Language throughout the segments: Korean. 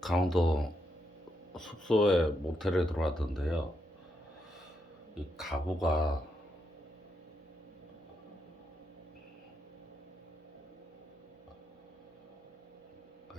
강원도 숙소에 모텔에 들어왔던데요. 이 가구가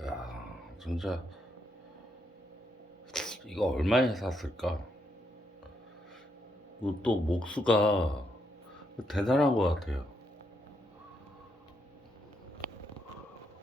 야 진짜 이거 얼마에 샀을까? 또 목수가 대단한 것 같아요.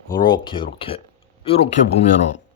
이렇게 이렇게 이렇게 보면은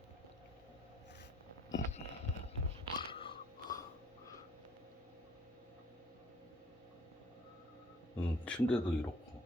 음, 침대도 이렇고.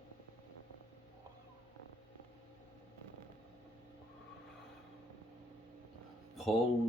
거울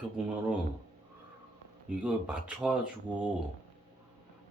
이렇게 보면은 이거 맞춰가지고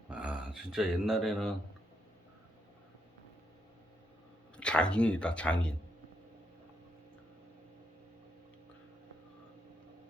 아 진짜 옛날에는 장인이다 장인.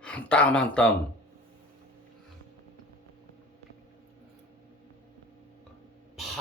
한 땀 한땀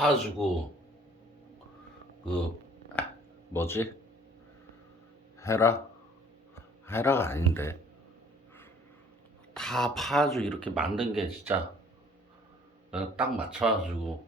파주고 그 뭐지? 헤라? 헤라가 아닌데. 다 파주 이렇게 만든 게 진짜 어, 딱 맞춰가지고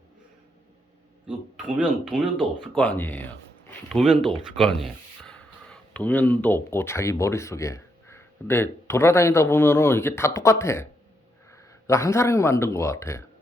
도면 도면도 없을 거 아니에요. 도면도 없을 거 아니에요. 도면도 없고 자기 머릿속에. 근데 돌아다니다 보면은 이게 다 똑같아. 그한 사람이 만든 것 같아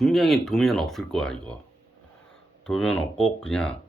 분명히 도면 없을 거야 이거. 도면 없고 그냥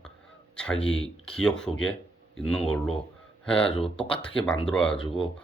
자기 기억 속에 있는 걸로 해가지고 똑같게 만들어가지고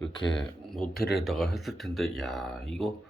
이렇게 모텔에다가 했을 텐데 야 이거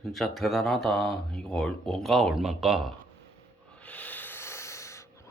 진짜 대단하다. 이거 얼, 원가 얼마일까?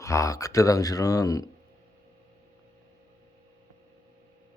아 그때 당시는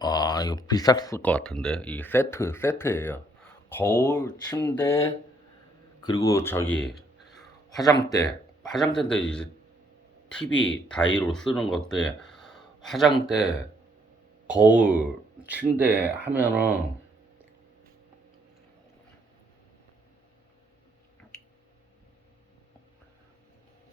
아 이거 비쌌을 것 같은데. 이 세트 세트예요 거울 침대 그리고 저기 화장대 화장대인데 이제 TV 다이로 쓰는 건데 화장대 거울 침대 하면은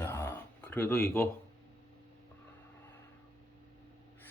야 그래도 이거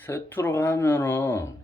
세트로 하면은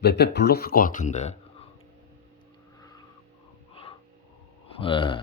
몇백 불렀을 것 같은데 예.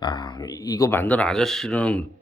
아, 이거 만든 아저씨는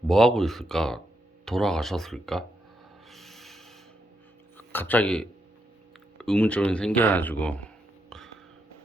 뭐 하고 있을까? 돌아가셨을까? 갑자기 의문점이 생겨가지고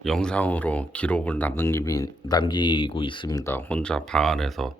영상으로 기록을 남김이, 남기고 있습니다. 혼자 방 안에서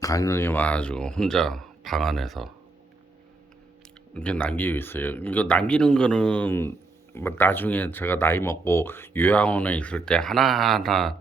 강릉에 와가지고 혼자 방 안에서 이렇게 남기고 있어요. 이거 남기는 거는 뭐 나중에 제가 나이 먹고 요양원에 있을 때 하나하나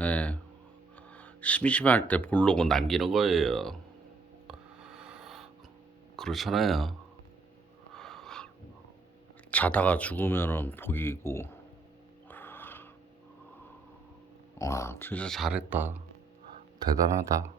예, 심심할 때 보려고 남기는 거예요. 그렇잖아요. 자다가 죽으면은 복이고. 와, 진짜 잘했다. 대단하다.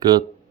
끝.